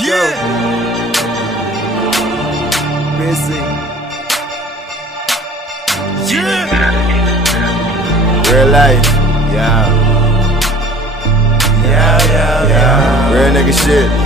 Yeah. Busy. Yeah. Real life. Yeah. Yeah, yeah, yeah. Real nigga shit.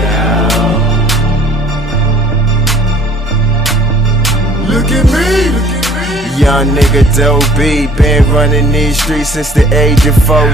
Young nigga Doe B, been running these streets since the age of 14.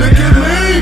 Look at me.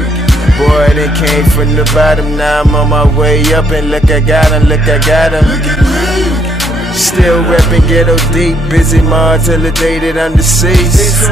Boy, they came from the bottom, now I'm on my way up and look, I got him, look, I got him. Look at me. Still reppin' ghetto deep, busy mom till the day that I'm deceased.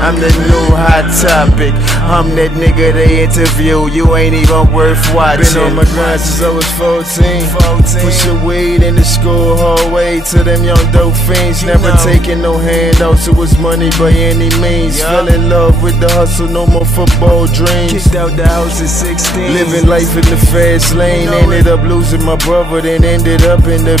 I'm the new hot topic. I'm that nigga they interview. You ain't even worth watching. Been on my grind since I was 14. 14. Pushing weed in the school hallway to them young dope fiends. Never taking no handouts. It was money by any means. Yep. Fell in love with the hustle. No more football dreams. Kicked out the house at 16. Living life in the fast lane. Ended up losing my brother. Then ended up in the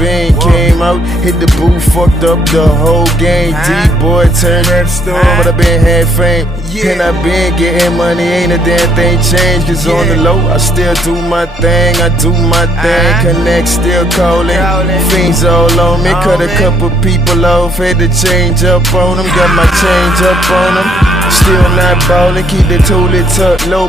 bin. Came out, hit the booth, fucked up the whole game. D boy turned that storm. But I been had fame. Yeah. And I been getting money, ain't a damn thing changed. Cause yeah. on the low, I still do my thing, I do my thing. Uh-huh. Connect, still calling. Things all on me, cut a couple people off, had to change up on them. Got my change up on them. Still not ballin', keep the toolie tucked low,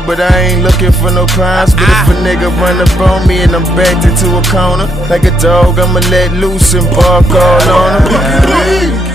but I ain't looking for no crimes. But if a nigga run up on me and I'm backed into a corner, like a dog, I'ma let loose and bark all on him.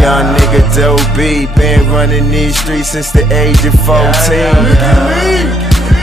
Young nigga Doe B, been running these streets since the age of 14.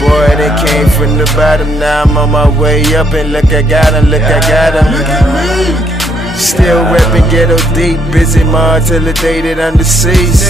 Boy, they came from the bottom, now I'm on my way up and look, I got him, look, I got him. Still reppin' ghetto deep, busy mom till the day that I'm deceased.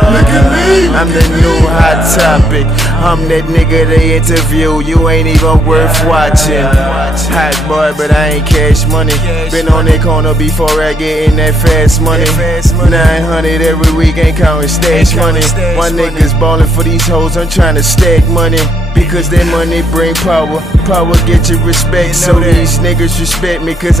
Look at me. I'm the new hot topic. I'm that nigga they interview. You ain't even worth watching. Hot boy, but I ain't cash money. Been on that corner before I get in that fast money. 900 every week ain't counting stash money. My niggas ballin' for these hoes. I'm trying to stack money. Because that money bring power, power get you respect. So these niggas respect me cause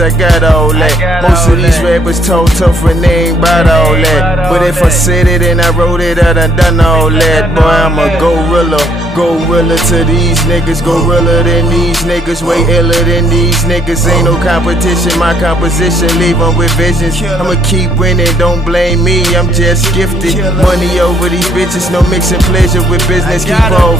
I got all that. Most of these rappers talk tough and they ain't bout all that. But if I said it and I wrote it, I done done all that. Boy, I'm a gorilla. Gorilla to these niggas, gorilla than these niggas, way iller than these niggas. Ain't no competition, my composition, leave them with visions. I'ma keep winning, don't blame me, I'm just gifted. Money over these bitches, no mixing pleasure with business. Keep all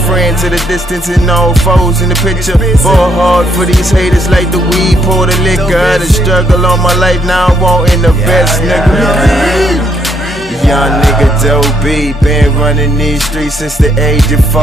friends to the distance and all foes in the picture. Ball hard for these haters like the weed, pour the liquor. I done struggle all my life, now I'm wanting the best, nigga. Young nigga Doe B, been running these streets since the age of 14.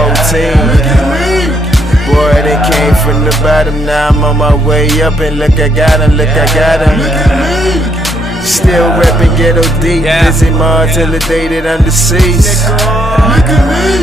Boy, they came from the bottom, now I'm on my way up and look, I got him, look, I got him. Still reppin' ghetto deep, busy mom till the day that I'm deceased.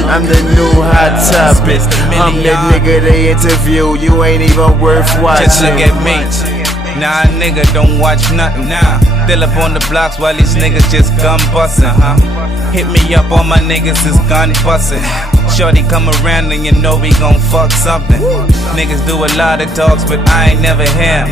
I'm the new hot topic. I'm that nigga they interview. You ain't even worth watching. Just look at me. Nah, nigga, don't watch nothing. Nah. Still up on the blocks while these niggas just gun bustin'. Huh? Hit me up, all my niggas is gun bustin'. Shorty come around and you know we gon' fuck something. Niggas do a lot of talks, but I ain't never him.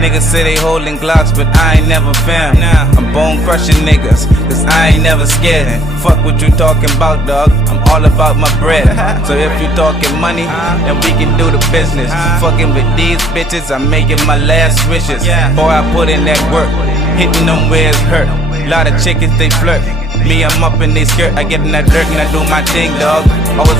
Niggas say they holding Glocks, but I ain't never fam. Nah. I'm bone crushing niggas, cause I ain't never scared. Fuck what you talking about, dog. I'm all about my bread. So if you talking money, then we can do the business. Fucking with these bitches, I'm making my last wishes. Boy, I put in that work, hitting them where it's hurt. Lot of chickens, they flirt. Me, I'm up in they skirt, I get in that dirt and I do my thing, dog. Always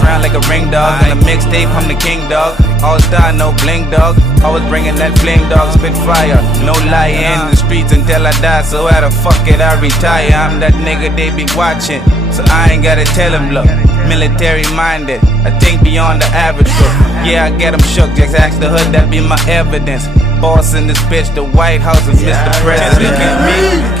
round like a ring dog. On a mixtape, I'm the king, dog. All star, no bling, dog. Always bringing that fling, dog. Spit fire, no lying in the streets until I die. So how the fuck it I retire? I'm that nigga they be watching. So I ain't gotta tell them, look. Military minded, I think beyond the average look. Yeah, I get them shook, just ask the hood, that be my evidence. Boss in this bitch, the White House is Mr. President. Look at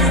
me.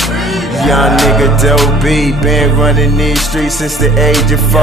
Young nigga Doe B, been running these streets since the age of 14.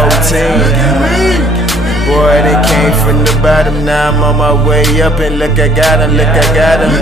Boy, they came from the bottom, now I'm on my way up and look, I got him, look, I got him.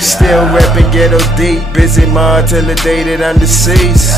Still reppin' ghetto deep, busy mom till the day that I'm deceased.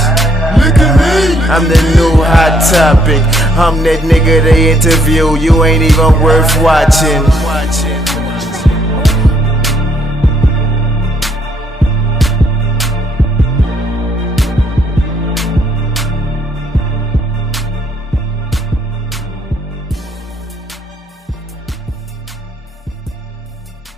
Look at me. I'm the new hot topic. I'm that nigga they interview. You ain't even worth watching.